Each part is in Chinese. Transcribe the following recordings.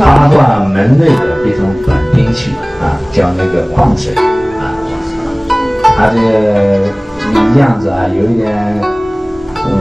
八卦门内的一种短兵器啊，叫那个矿水啊。它这个样子啊，有一点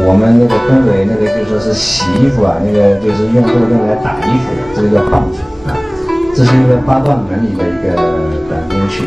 我们那个东北那个就说是洗衣服啊，那个就是用这个用来打衣服的，这个叫矿水啊。这是一个八卦门里的一个短兵器，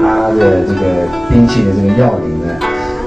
它的这个兵器的这个要领呢，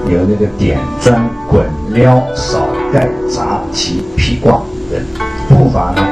有那个点钻、滚撩、扫盖、砸、提、劈挂等。步法呢，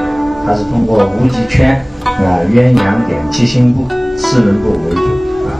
它是通过无极圈啊、鸳鸯点、七星步、四轮步为主啊。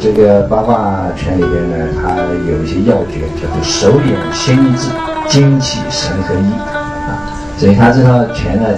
这个八卦拳里边呢，它有一些要诀，叫做手眼心一致，精气神合一啊。所以它这套拳呢，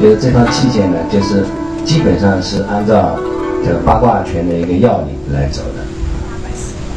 就是这套器械呢，就是基本上是按照这个八卦拳的一个要领来走的。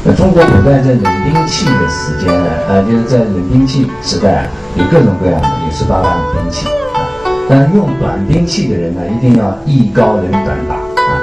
那中国古代在冷兵器的时间呢，呃，就是在冷兵器时代啊，有各种各样的，有十八般兵器啊。但用短兵器的人呢，一定要艺高人胆大啊，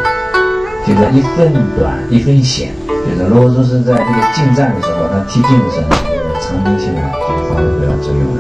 就是一分短一分险。就是如果说是在这个近战的时候，他踢近的时候，这个长兵器呢就发挥不了作用了。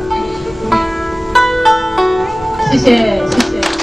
谢谢，谢谢。